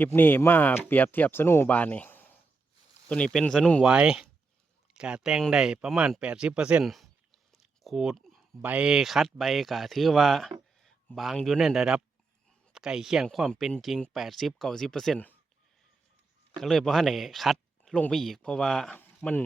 คลิปนี้มาเปรียบเทียบสนูบานนี่ ตัวนี้เป็นสนูไว้กาแต่งได้ประมาณ 80%ขูดใบคัดใบกาถือว่าบางอยู่ในระดับใกล้เคียงความเป็นจริง 80-90%ก็เลยบ่ทันได้คัดลงไปอีก เพราะว่ามัน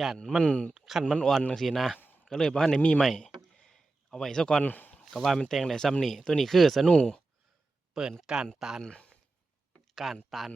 ย่านมันขั้นมันอ่อนจังซี่นะ ก็เลยบ่ทันได้มีใหม่ เอาไว้ซะก่อนก็ว่ามันแต่งได้ซ้ำนี่ตัวนี้คือสนูเปิ่นก้านตาล ก้านตาล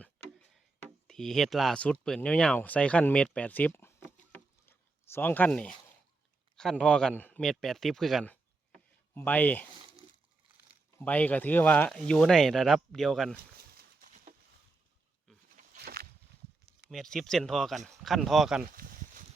ที่เฮ็ดล่าสุดเปิ่นยาๆใส่ขั้นเมตรแปดสิบสองขั้นนี่ขั้นทอกันเมตรแปดสิบคือกัน ใบ ใบก็ถือว่าอยู่ในระดับเดียวกัน เมตรสิบเซนทอกัน ขั้นทอกัน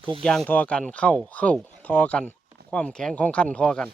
ทุกอย่างทอกันเข้าเข้าทอกัน ความแข็งของขั้นทอกัน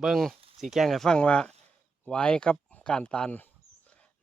เบิ้งสีแกงให้ฟังว่าไว้กับการตา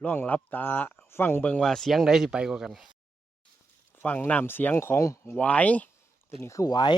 ล่องรับตาฟังเบิงว่าเสียงใดสิไปกว่ากัน ฟังน้ำเสียงของหวายตัวนี้คือหวาย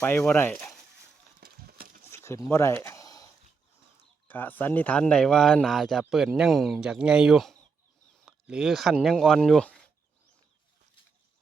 ไปว่าได้ขึ้นว่าได้กะสันนิษฐานได้ว่าน่าจะเปิดยังอยากไงอยู่ หรือขั้นยังอ่อนอยู่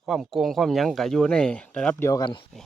ความโกงความยังกะอยู่ในระดับเดียวกันนี่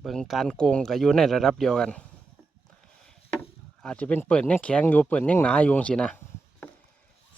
เบิ่งการโกงกะอยู่ในระดับเดียวกัน อาจจะเป็นเปิดยังแข็งอยู่เปิดยังหนาอยู่สินะ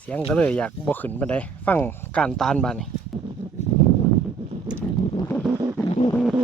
เสียงก็เลยอยากบ่ขึ้นบันไดฟังการตานบานนี่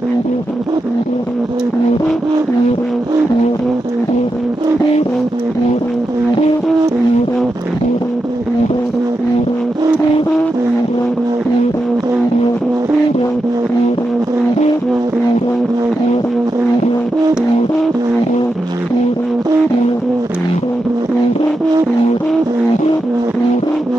Thank you.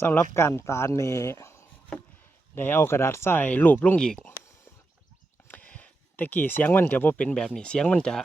สำหรับการตานนี่ได้เอากระดาษทรายรูปลงอีกแต่กี้เสียงมันจะบ่เป็นแบบนี้เสียงมันจะ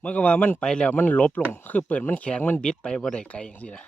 เมื่อก็ว่ามันไปแล้วมันลบลง คือเปิดมันแข็งมันบิดไปบ่ได้ไกลอย่างนี้นะ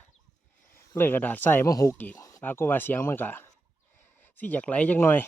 เลยกระดาษทรายมันหุกอีกปากฏว่าเสียงมันก็สิอยากไหลจักหน่อย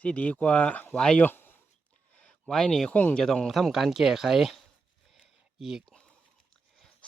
สิดีกว่าไหวอยู่ไหวนี่คงจะต้องทำการแก้ไขอีก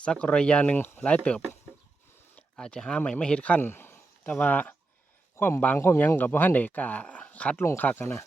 สักระยะหนึ่งหลายเติบ อาจจะหาใหม่ไม่เฮ็ดขั้นแต่ว่าความบางความยังกับพ่ทันเด็กกล้าคัดลงคักกันนะ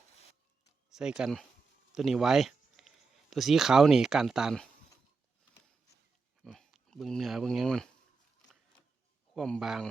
ใส่กันตัวนี้ไว้ ตัวสีขาวนี่การตานเบิ่งเหนือเบิ่งยังมัน ความบาง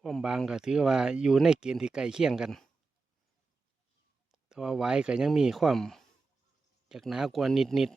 ความบางก็ถือว่าอยู่ในเกณฑ์ที่ใกล้เคียงกันแต่ว่าไว้ก็ยังมีความจากหนากว่านิดนิด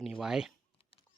ตัวนี้ไว้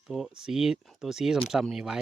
ตัวสีตัวสีส้มๆนี่ไว้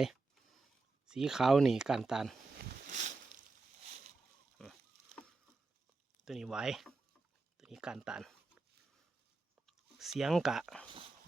สีขาวนี่การตานตัวนี้ไว้ ตัวนี้การตานเสียงกะ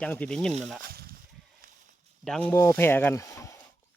ยังที่ได้ยินนั่นแหละดังโบแพ้กัน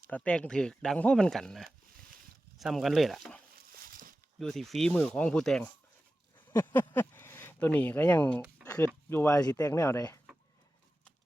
ต่แตกถือดังเพราะมันกันนะซ้ำกันเลยล่ะ อยู่ที่ฝีมือของผู้แต่ง ตัวนี้ก็ยังคืออยู่ว่าสิแต่งแนวใด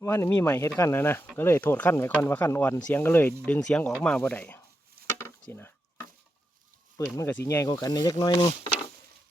ว่านี่มีใหม่เฮ็ดขั้นนะนะก็เลยโทษขั้นไว้ก่อนว่าขั้นอ่อนเสียงก็เลย ดึงเสียงออกมาบ่ได้สินะเปิดมันก็สีใหญ่กว่ากันในจักน้อยนึง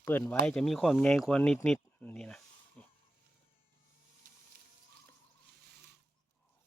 เปิดไว้จะมีความใหญ่กว่านิดนิดนี่นะ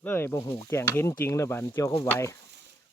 เลยบ่หูแกงเห็นจริงเลยบานเกี่ยวกับไว้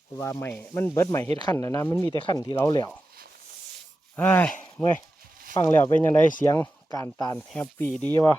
เพราะว่าใหม่มันเบิดใหม่เฮ็ดขั้นนะนะมันมีแต่ขั้นที่เราแล้วไอ้ยเมื่อยฟังแล้วเป็นยังไงเสียงการตานแฮปปี้ดีวะ